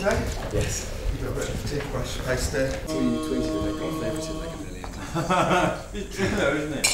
Yes. You got a bit of toothbrush paste there. So you tweeted and they got favorited like a million times. It's true though, isn't it?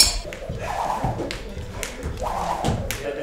Zip,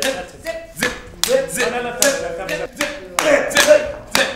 zip, zip, zip, zip, zip, zip, zip, zip.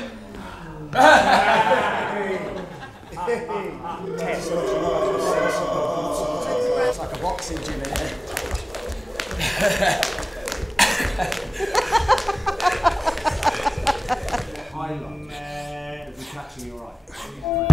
It's like a boxing gym in there. Highlight. Is the catching alright?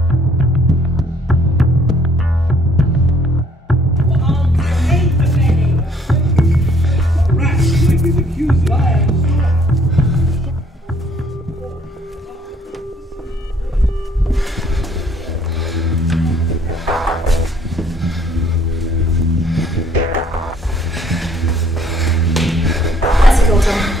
보자.